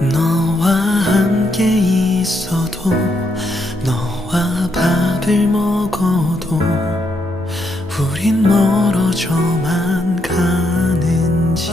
너와 함께 있어도 너와 밥을 먹어도 우린 멀어져만 가는지.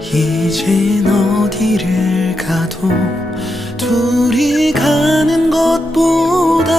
이젠 어디를 가도 둘이 가는 것보다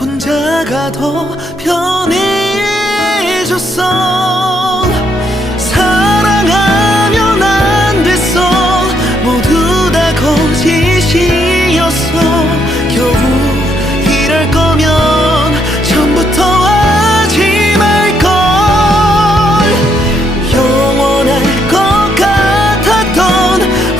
혼자가 더 편해졌어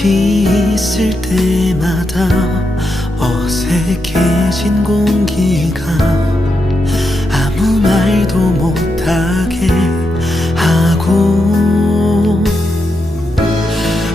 같이 있을 때마다 어색해진 공기가 아무 말도 못하게 하고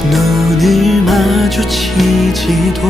눈을 마주치지도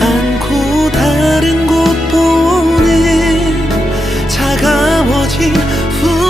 않고 다른 곳 보는 차가워진 후